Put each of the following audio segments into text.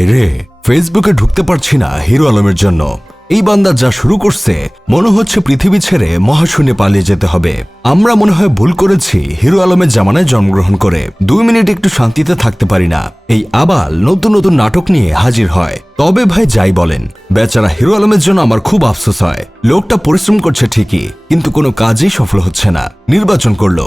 ভাই রে ফেসবুকে ঢুকতে পারছি না হিরো আলমের জন্য। এই বান্দা যা শুরু করছে, মনে হচ্ছে পৃথিবী ছেড়ে মহাশূন্যে পালিয়ে যেতে হবে। আমরা মনে হয় ভুল করেছি, হিরো আলমের জামানায় জন্মগ্রহণ করে। দুই মিনিট একটু শান্তিতে থাকতে পারি না। এই আবাল নতুন নতুন নাটক নিয়ে হাজির হয়। তবে ভাই যাই বলেন, বেচারা হিরো আলমের জন্য আমার খুব আফসোস হয়। লোকটা পরিশ্রম করছে ঠিকই, কিন্তু কোনো কাজেই সফল হচ্ছে না। নির্বাচন করল,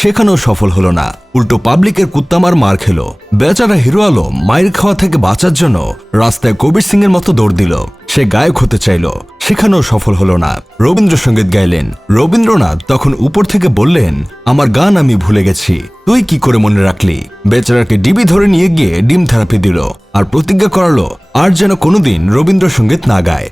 সেখানেও সফল হলো না। উল্টো পাবলিকের কুত্তামার মার খেলো। বেচারা হিরো আলম মায়ের খাওয়া থেকে বাঁচার জন্য রাস্তায় কবির সিং এর মতো দৌড় দিল। সে গায়ক হতে চাইল। সেখানেও সফল হলো না। রবীন্দ্রসঙ্গীত গাইলেন। রবীন্দ্রনাথ তখন উপর থেকে বললেন, আমার গান আমি ভুলে গেছি। তুই কি করে মনে রাখলি? বেচারাকে ডিবি ধরে নিয়ে গিয়ে ডিম থেরাপি দিল আর প্রতিজ্ঞা করালো, আর যেন কোনোদিন রবীন্দ্রসঙ্গীত না গায়।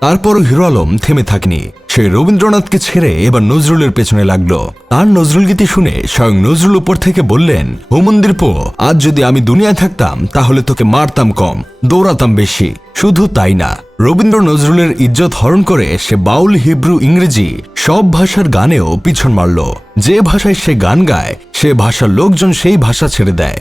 তারপরও হিরো আলম থেমে থাকেনি। সে রবীন্দ্রনাথকে ছেড়ে এবার নজরুলের পেছনে লাগল। তার নজরুল গীতি শুনে স্বয়ং নজরুল উপর থেকে বললেন হুমন্দির পো, আজ যদি আমি দুনিয়ায় থাকতাম, তাহলে তোকে মারতাম কম, দৌড়াতাম বেশি। শুধু তাই না, রবীন্দ্র নজরুলের ইজ্জত হরণ করে সে বাউল, হিব্রু, ইংরেজি সব ভাষার গানেও পিছন মারল। যে ভাষায় সে গান গায়, সে ভাষার লোকজন সেই ভাষা ছেড়ে দেয়।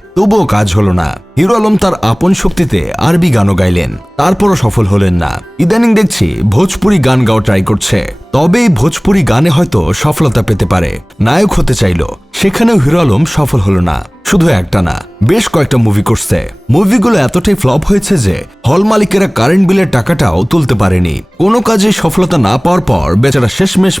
তবুও কাজ হলো না। হিরো আলম তার আপন শক্তিতে আরবি গানও গাইলেন। তারপরও সফল হলেন না। ইদানিং দেখছি, ভোজপুরি গান গাও ট্রাই করছে। তবে এই ভোজপুরি গানে হয়তো সফলতা পেতে পারে। নায়ক হতে চাইল, সেখানেও হিরো আলম সফল হলো না। শুধু একটা না, বেশ কয়েকটা মুভি করছে। মুভিগুলো এতটাই ফ্লপ হয়েছে যে, হল মালিকেরা কারেন্ট বিলের টাকাটাও তুলতে পারেনি। কোনো কাজে সফলতা না পাওয়ার পর বেচারা শেষমেশ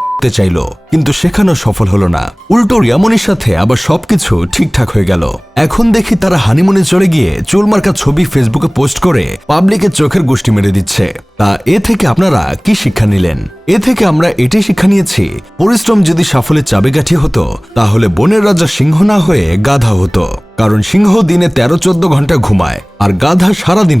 তে চাইল, কিন্তু সেখানেও সফল হলো না। উল্টো রিয়ামনির সাথে আবার সবকিছু ঠিকঠাক হয়ে গেল। এখন দেখি তারা হানিমুনে চলে গিয়ে চুলমার্কা ছবি ফেসবুকে পোস্ট করে পাবলিকের চোখের গোষ্ঠী মেরে দিচ্ছে। তা এ থেকে আপনারা কি শিক্ষা নিলেন? এ থেকে আমরা এটাই শিক্ষা নিয়েছি, পরিশ্রম যদি সাফল্যের চাবিকাঠি হতো, তাহলে বনের রাজা সিংহ না হয়ে গাধা হতো। কারণ সিংহ দিনে তেরো চোদ্দ ঘণ্টা ঘুমায় আর গাধা সারাদিন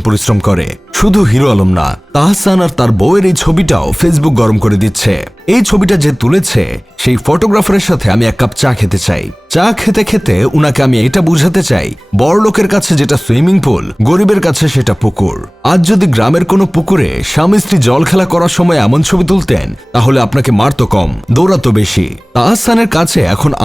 পরিশ্রম করে। শুধু হিরো আলম না, তাহসান আর তার বউয়ের এই ছবিটাও ফেসবুক গরম করে দিচ্ছে। এই ছবিটা যে তুলেছে, সেই ফটোগ্রাফারের সাথে আমি এক কাপ চা খেতে চাই। চা খেতে খেতে উনাকে আমি এটা বুঝাতে চাই বড় লোকের কাছে যেটা সুইমিং পুল, গরিবের কাছে সেটা পুকুর। আজ যদি গ্রামের কোনো পুকুরে স্বামী স্ত্রী জল খেলা করার সময় এমন ছবি তুলতেন, তাহলে আপনাকে মারতো কম দৌড়াতো বেশি। তাহসানের কাছে এখন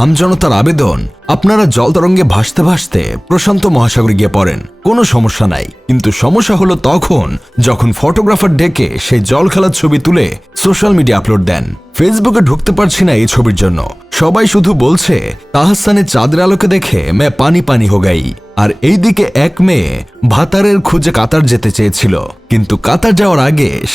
আমজনতার আবেদন আপনারা জল তরঙ্গে ভাসতে ভাসতে প্রশান্ত মহাসাগরে গিয়ে পড়েন। কোনো সমস্যা নাই। কিন্তু সমস্যা হলো তখন যখন ফটোগ্রাফার ডেকে সেই জল খেলার ছবি তুলে সোশ্যাল মিডিয়া আপলোড দেন। ফেসবুকে ঢুকতে পারছি না এই ছবির জন্য। সবাই শুধু বলছে তাহসানের চাঁদের আলোকে দেখে মে পানি পানি হো গাই। আর এইদিকে এক মেয়ে ভাতারের খুঁজে কাতার যেতে চেয়েছিল। কিন্তু কাতার যাওয়ার আগে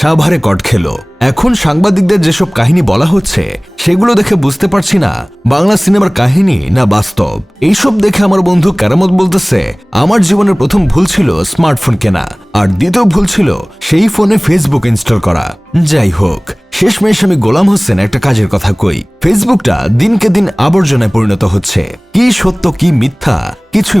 সাভারে কট খেলো। এখন সাংবাদিকদের যেসব কাহিনী বলা হচ্ছে, সেগুলো দেখে বুঝতে পারছি না, বাংলা সিনেমার কাহিনী না বাস্তব। এইসব দেখে আমার বন্ধু কেরামত বলতেছে, আমার জীবনের প্রথম ভুল ছিল স্মার্টফোন কেনা, আর দ্বিতীয় ভুল ছিল সেই ফোনে ফেসবুক ইনস্টল করা। যাই হোক, শেষমেশ আমি গোলাম হোসেন একটা কাজের কথা কই। ফেসবুকটা দিনকে দিন আবর্জনায় পরিণত হচ্ছে। কি সত্য, কি মিথ্যা কিছুই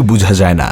বোঝা যায় না।